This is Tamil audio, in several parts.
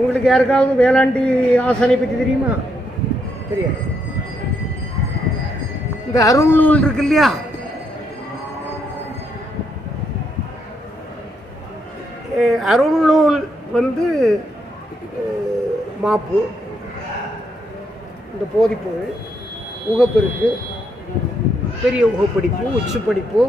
உங்களுக்கு யாருக்காவது வேளாண்டி ஆசானை பற்றி தெரியுமா? தெரியாது. இந்த அருள் நூல் இருக்கு இல்லையா? அருள்நூல் அருள் நூல் வந்து மாப்பு இந்த போதிப்பு உகப்பெருக்கு பெரிய உகப்படிப்பு உச்சுப்படிப்பு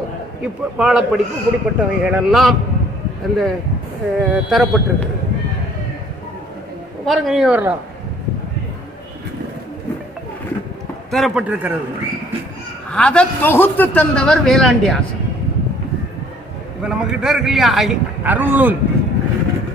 இப்போ பாலப்படிப்பு இப்படிப்பட்டவைகளெல்லாம் அந்த தரப்பட்டிருக்கு. பாருங்க நீங்க வரலாம். தரப்பட்டிருக்கிறது. அதை தொகுத்து தந்தவர் வேளாண்டி ஆசன். இப்போ நம்மக்கிட்ட இருக்கு இல்லையா? ஐ- அருள் நூல்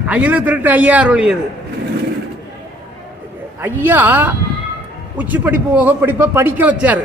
அகில திருட்டு ஐயா அருளியது. ஐயா உச்சி படிப்பு ஓக படிப்பை படிக்க வச்சார்.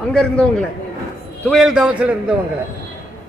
அங்கே இருந்தவங்கள துவையல் தவசில் இருந்தவங்கள.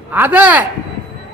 அதை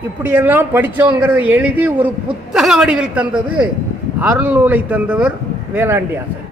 இப்படியெல்லாம் படித்தோங்கிறத எழுதி ஒரு புத்தக வடிவில் தந்தது அருள்நூலை தந்தவர் வேளாண்டி ஆசன்